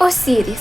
Осіріс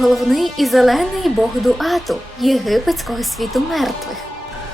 головний і зелений бог Дуату, єгипетського світу мертвих.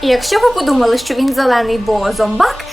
І якщо ви подумали, що він зелений, бо зомбак,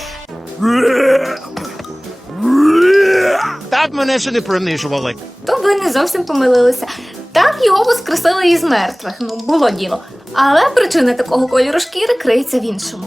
Так мене ще не принижували. то ви не зовсім помилилися. Так його воскресили із мертвих, ну було діло. Але причина такого кольору шкіри криється в іншому.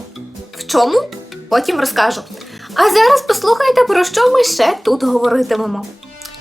В чому? Потім розкажу. А зараз послухайте, про що ми ще тут говоритимемо.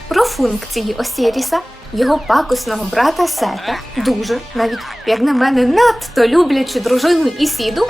Про функції Осіріса, його пакусного брата Сета, дуже, навіть як на мене, надто люблячу дружину Ісіду,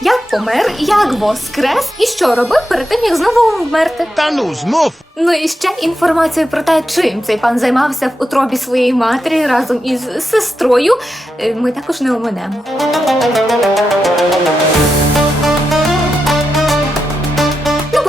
як помер, як воскрес і що робив перед тим, як знову вмерти. Та ну, знов. Ну і ще інформацію про те, чим цей пан займався в утробі своєї матері разом із сестрою, е, ми також не оминемо.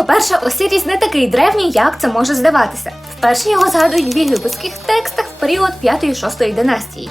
По-перше, Осіріс не такий древній, як це може здаватися. Вперше його згадують в єгипетських текстах в період 5-6 династії.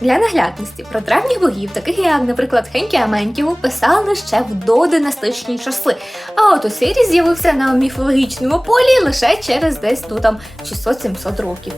Для наглядності про древніх богів, таких як, наприклад, Хенкіаментіву, писали ще в додинастичні часи. А от Осиріс з'явився на міфологічному полі лише через десь ну там 600-700 років.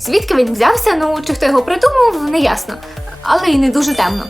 Звідки він взявся, ну чи хто його придумав, не ясно, але й не дуже темно.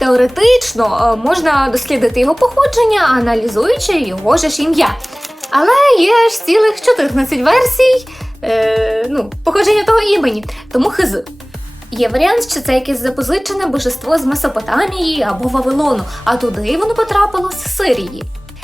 Теоретично е, можна дослідити його походження, аналізуючи його ж ім'я. Але є ж цілих 14 версій е, ну, походження того імені, тому хиз. Є варіант, що це якесь запозичене божество з Месопотамії або Вавилону, а туди воно потрапило з Сирії.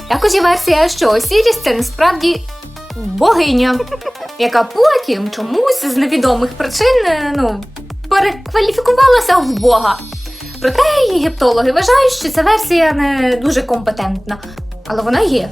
Також є версія, що Осіріс це насправді богиня, яка потім чомусь з невідомих причин е, ну, перекваліфікувалася в Бога. Проте єгиптологи вважають, що ця версія не дуже компетентна, але вона є.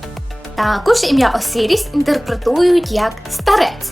Також ім'я Осіріс інтерпретують як старець.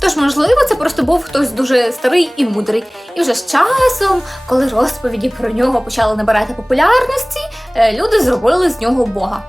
Тож, можливо, це просто був хтось дуже старий і мудрий. І вже з часом, коли розповіді про нього почали набирати популярності, е, люди зробили з нього Бога.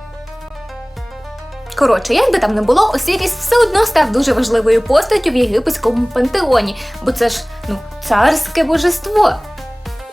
Коротше, як би там не було, Осіріс все одно став дуже важливою постаттю в єгипетському пантеоні, бо це ж ну, царське божество.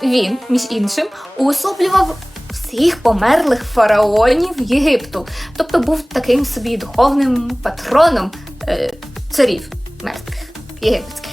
Він, між іншим, уособлював всіх померлих фараонів Єгипту, тобто був таким собі духовним патроном е, царів мертвих єгипетських.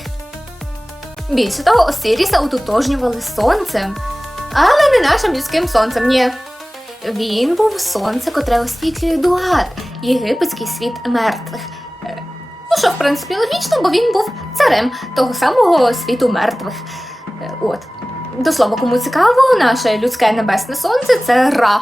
Більше того, Осиріса ототожнювали з сонцем, але не нашим людським сонцем, ні. Він був сонце, котре освітлює Дуат, єгипетський світ мертвих. Е, Ну, що, в принципі, логічно, бо він був царем того самого світу мертвих. Е, От. До слова, кому цікаво, наше людське небесне сонце це Ра.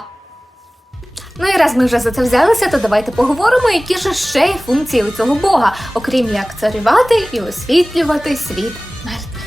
Ну і раз ми вже за це взялися, то давайте поговоримо, які ж ще є функції у цього Бога, окрім як царювати і освітлювати світ мертвих.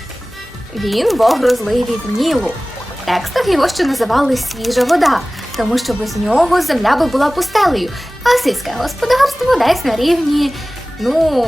Він Бог розливів Нілу. В текстах його ще називали свіжа вода, тому що без нього земля би була пустелею, а сільське господарство десь на рівні, ну,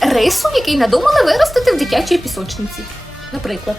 рису, який надумали виростити в дитячій пісочниці. Наприклад.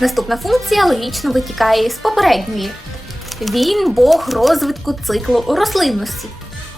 Наступна функція логічно витікає з попередньої. Він Бог розвитку циклу рослинності.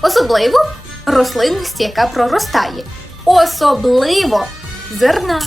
Особливо рослинності, яка проростає. Особливо зерна.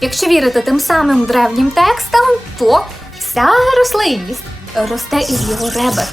Якщо вірити тим самим древнім текстам, то вся рослинність росте із його ребер.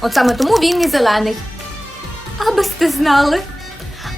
От саме тому він і зелений. Аби сте знали.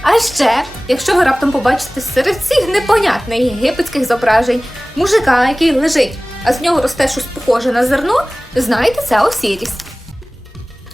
А ще, якщо ви раптом побачите серед цих непонятних єгипетських зображень мужика, який лежить, а з нього росте щось похоже на зерно, знайте, це Осіріс.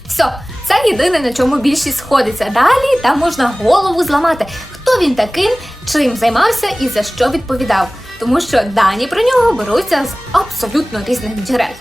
Все, це єдине, на чому більшість сходиться. Далі там можна голову зламати, хто він таким, чим займався і за що відповідав. Тому що дані про нього беруться з абсолютно різних джерел.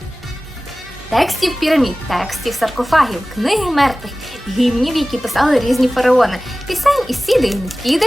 Текстів пірамід, текстів саркофагів, книги мертвих, гімнів, які писали різні фараони, пісень Ісіди і Мікіди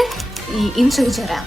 і інших джерел.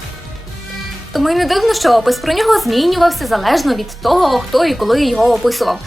Тому й не дивно, що опис про нього змінювався залежно від того, хто і коли його описував.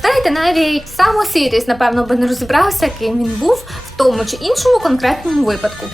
Знаєте, навіть сам Осіріс, напевно, би не розібрався, ким він був в тому чи іншому конкретному випадку.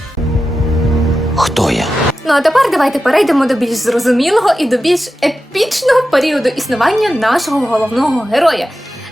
Хто я? Ну а тепер давайте перейдемо до більш зрозумілого і до більш епічного періоду існування нашого головного героя.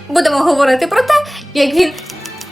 Будемо говорити про те, як він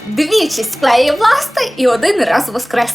двічі склеїв ласти і один раз воскрес.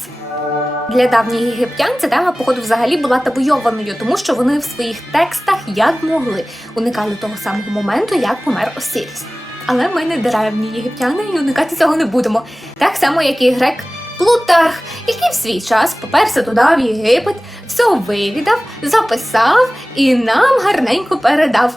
Для давніх єгиптян ця тема, походу, взагалі була табуйованою, тому що вони в своїх текстах як могли уникали того самого моменту, як помер Осіріс. Але ми не древні єгиптяни і уникати цього не будемо. Так само, як і грек Плутарх, який в свій час поперся туди в Єгипет, все вивідав, записав і нам гарненько передав.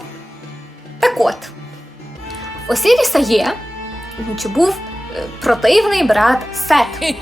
Так от, Осіріса є, ну, чи був е, противний брат Сет.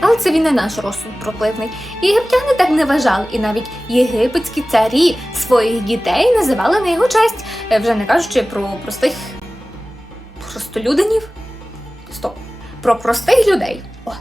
Але це він не наш розсуд противний. Єгиптяни так не вважали, і навіть єгипетські царі своїх дітей називали на його честь, Е, вже не кажучи про простих простолюдинів. Стоп. Про простих людей. О.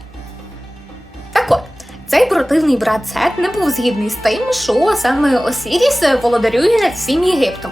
Так от, цей противний брат Сет не був згідний з тим, що саме Осіріс володарює над всім Єгиптом.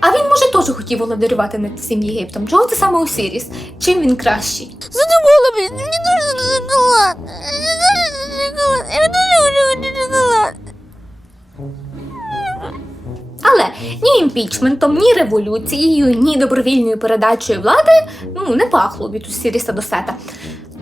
А він, може, теж хотів володарювати над всім Єгиптом. Чого це саме Осіріс? Чим він кращий? Задумала, мне нужен шоколад. Шоколад. Я дуже хочу шоколад. Але ні імпічментом, ні революцією, ні добровільною передачею влади ну, не пахло від Осіріса до Сета.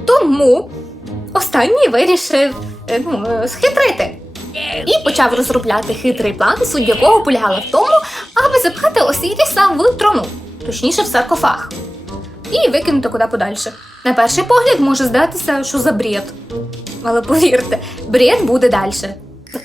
Тому останній вирішив е, ну, е, схитрити. І почав розробляти хитрий план, суть якого полягала в тому, аби запхати Осіріса в трону, точніше в саркофаг, і викинути куди подальше. На перший погляд може здатися, що за бред. Але повірте, бред буде далі.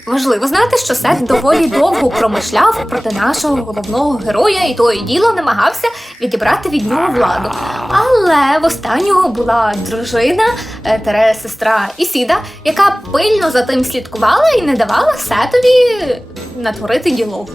Важливо знати, що Сет доволі довго промишляв проти нашого головного героя, і то і діло намагався відібрати від нього владу. Але в останнього була дружина, е, тере сестра Ісіда, яка пильно за тим слідкувала і не давала Сетові натворити ділов.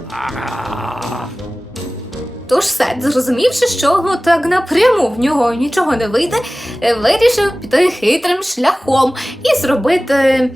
Тож Сет, зрозумівши, що так напряму в нього нічого не вийде, е, вирішив піти хитрим шляхом і зробити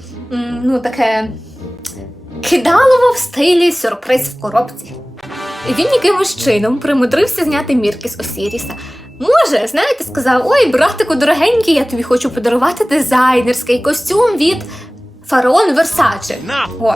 ну, таке кидалово в стилі сюрприз в коробці. Він якимось чином примудрився зняти мірки з Осіріса. Може, знаєте, сказав: Ой, братику дорогенький, я тобі хочу подарувати дизайнерський костюм від Фараон Версаче. О.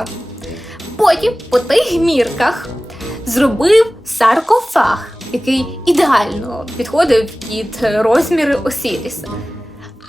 Потім по тих мірках зробив саркофаг, який ідеально підходив під розміри Осіріса.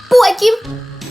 Потім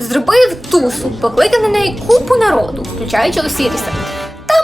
зробив тусу, покликав на неї купу народу, включаючи Осіріса.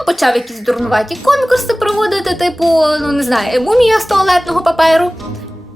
Почав якісь дурнуваті конкурси проводити, типу, ну не знаю, мумія з туалетного паперу.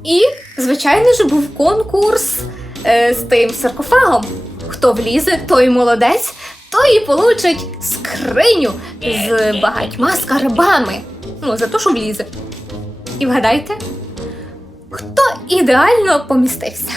І, звичайно ж, був конкурс е, з тим саркофагом. Хто влізе, той молодець, той і получить скриню з багатьма скарбами. Ну, за те, що влізе. І вгадайте, хто ідеально помістився?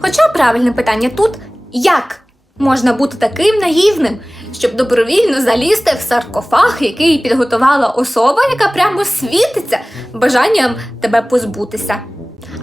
Хоча правильне питання тут як можна бути таким наївним, щоб добровільно залізти в саркофаг, який підготувала особа, яка прямо світиться бажанням тебе позбутися.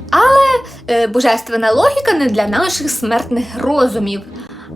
Але е, божественна логіка не для наших смертних розумів.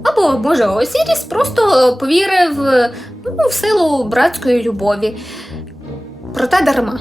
Або, може, Осіріс просто повірив ну, в силу братської любові. Проте дарма.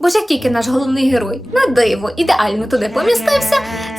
Бо ж як тільки наш головний герой на диво ідеально туди помістився,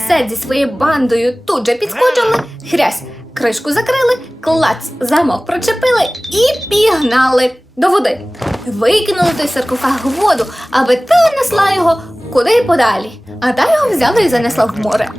сет зі своєю бандою тут же підскочили, хрясь, кришку закрили, клац, замок прочепили і пігнали до води. Викинули той саркофаг в воду, аби та несла його куди подалі, а та його взяла і занесла в море.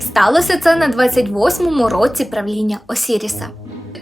Сталося це на 28-му році правління Осіріса.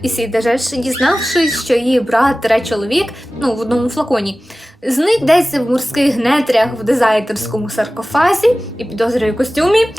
Ісіда же дізнавшись, що її брат тере чоловік, ну в одному флаконі, зник десь в морських нетрях в дизайнерському саркофазі і підозрює костюмі.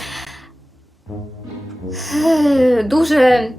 Е, Дуже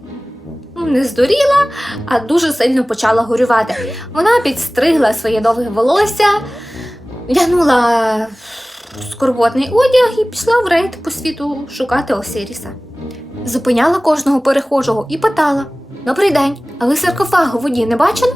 ну, не здуріла, а дуже сильно почала горювати. Вона підстригла своє довге волосся, вдягнула скорботний одяг і пішла в рейд по світу шукати Осиріса. Зупиняла кожного перехожого і питала: Добрий день, а ви саркофаг у воді не бачили?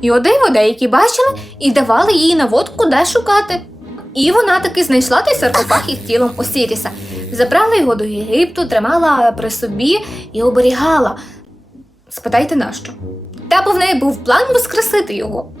І о диво деякі бачили і давали їй наводку, де шукати. І вона таки знайшла той саркофаг із тілом Осіріса, забрала його до Єгипту, тримала при собі і оберігала. Спитайте нащо? Та бо в неї був план воскресити його.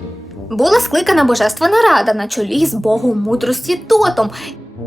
Була скликана божественна рада на чолі з богом мудрості Тотом,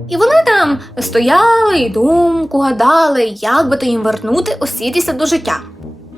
і вони там стояли і думку гадали, як би то їм вернути Осіріса до життя.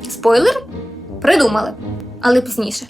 Спойлер придумали, але пізніше.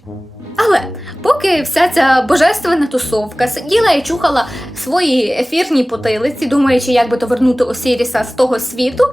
Але поки вся ця божественна тусовка сиділа і чухала свої ефірні потилиці, думаючи, як би то вернути Осіріса з того світу,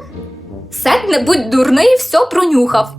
Сет, не будь дурний, все пронюхав.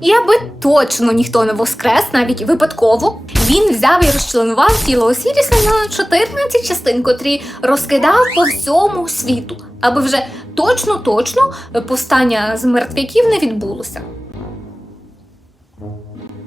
І аби точно ніхто не воскрес, навіть випадково, він взяв і розчленував тіло Осіріса на 14 частин, котрі розкидав по всьому світу, аби вже точно-точно повстання з мертвяків не відбулося.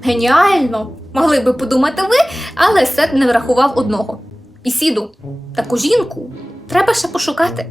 Геніально! Могли би подумати ви, але Сет не врахував одного. Ісіду, таку жінку треба ще пошукати.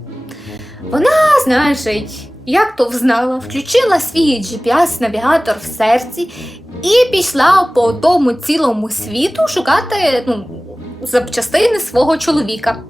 Вона, значить, як то взнала, включила свій GPS-навігатор в серці і пішла по тому цілому світу шукати ну, запчастини свого чоловіка.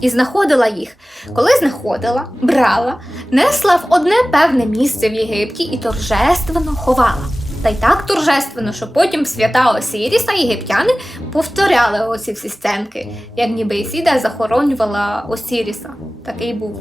І знаходила їх. Коли знаходила, брала, несла в одне певне місце в Єгипті і торжественно ховала. Та й так торжественно, що потім свята Осіріса єгиптяни повторяли оці всі сценки, як ніби Ісіда захоронювала Осіріса. Такий був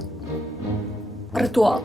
ритуал.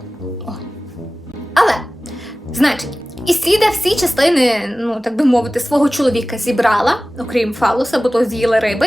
О. Але, значить, Ісіда всі частини, ну так би мовити, свого чоловіка зібрала, окрім фалуса, бо то з'їли риби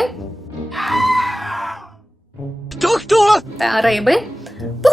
Хто-хто? та риби,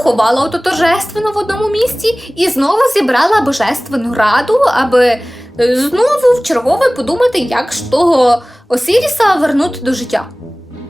поховала ото торжественно в одному місці і знову зібрала божественну раду, аби е, знову в чергове подумати, як ж того Осіріса вернути до життя.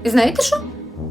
І знаєте що?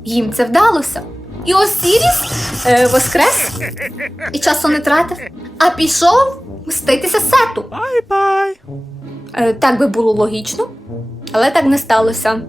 Їм це вдалося. І Осіріс е, воскрес і часу не тратив, а пішов мститися сету. Бай-бай. Е, Так би було логічно, але так не сталося.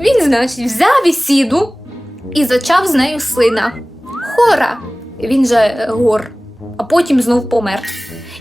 Він, значить, взяв Ісіду і зачав з нею сина Хора. Він же е, гор, а потім знов помер.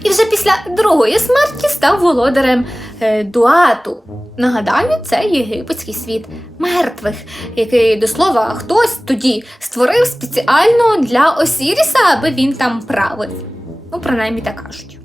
І вже після другої смерті став володарем е, Дуату. Нагадаю, це єгипетський світ мертвих, який до слова хтось тоді створив спеціально для Осіріса, аби він там правив. Ну, принаймні так кажуть.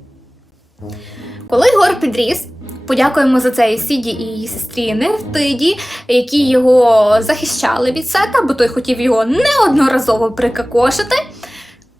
Коли Гор підріс, подякуємо за це і Сіді і її сестрі Нефтиді, які його захищали від сета, бо той хотів його неодноразово прикакошити.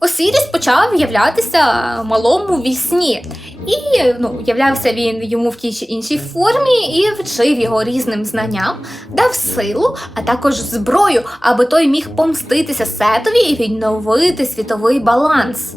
Осіріс почав являтися малому вісні. І ну, являвся він йому в тій чи іншій формі і вчив його різним знанням, дав силу, а також зброю, аби той міг помститися сетові і відновити світовий баланс.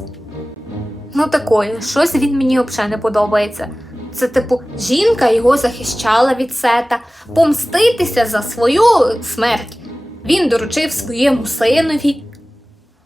Ну такої, щось він мені взагалі не подобається. Це, типу, жінка його захищала від сета, помститися за свою смерть. Він доручив своєму синові.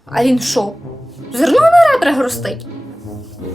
А він що? Зерно на ребра грустить.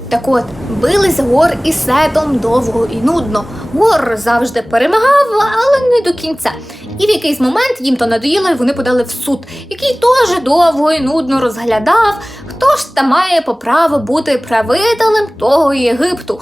Так от, бились гор із сетом довго і нудно. Гор завжди перемагав, але не до кінця. І в якийсь момент їм то надоїло, і вони подали в суд, який теж довго і нудно розглядав, хто ж там має по праву бути правителем того Єгипту.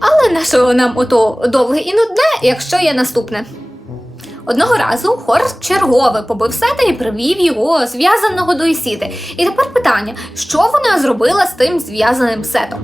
Але на що нам ото довге і нудне, якщо є наступне? Одного разу Хорс чергове побив сета і привів його зв'язаного до Ісіди. І тепер питання: що вона зробила з тим зв'язаним сетом?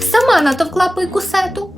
Сама натовкла пику сету,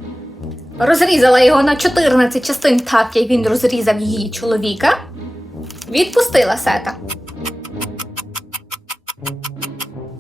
розрізала його на 14 частин, так як він розрізав її чоловіка, відпустила сета.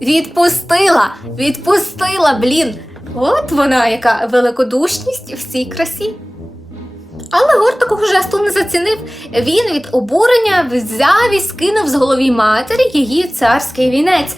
Відпустила! Відпустила, блін! От вона, яка великодушність в цій красі. Але Гор такого жесту не зацінив. Він від обурення взяв і скинув з голові матері її царський вінець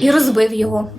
і розбив його.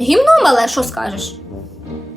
Гімно мале, що скажеш?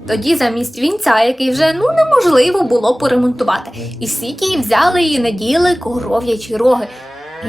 Тоді замість вінця, який вже ну неможливо було поремонтувати, і сіті взяли і наділи коров'ячі роги.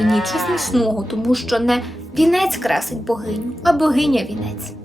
І нічого смішного, тому що не вінець красить богиню, а богиня вінець.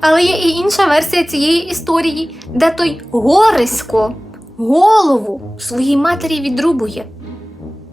Але є і інша версія цієї історії, де той горисько голову своїй матері відрубує.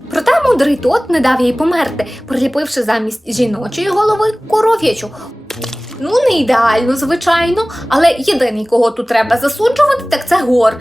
Проте мудрий тот не дав їй померти, приліпивши замість жіночої голови коров'ячу. Ну, не ідеально, звичайно, але єдиний, кого тут треба засуджувати, так це гор.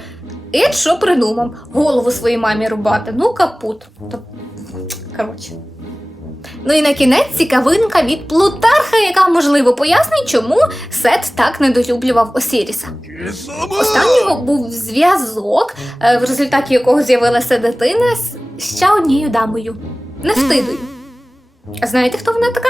І що придумав? Голову своїй мамі рубати. Ну, капут. То... Коротше. Ну і на кінець цікавинка від Плутарха, яка можливо пояснить, чому Сет так недолюблював Осіріса. Останнього був зв'язок, е, в результаті якого з'явилася дитина з ще однією дамою Нефтидою. А знаєте, хто вона така?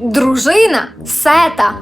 Дружина Сета.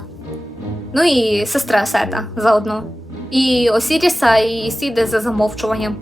Ну і сестра Сета заодно. І Осіріса, і Сіди за замовчуванням.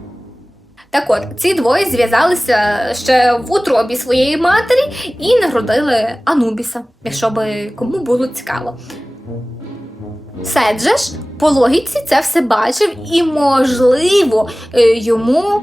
Так от, ці двоє зв'язалися ще в утробі своєї матері і народили Анубіса, якщо би кому було цікаво. Сет ж по логіці це все бачив, і, можливо, е, йому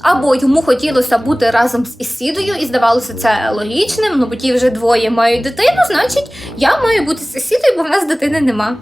Або йому хотілося бути разом з Ісідою, і здавалося це логічним. Ну, бо ті вже двоє мають дитину, значить, я маю бути з Ісідою, бо в нас дитини нема.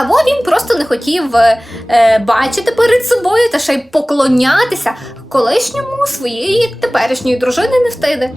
Або він просто не хотів е, е, бачити перед собою та ще й поклонятися колишньому своєї теперішньої дружини Нефтиди.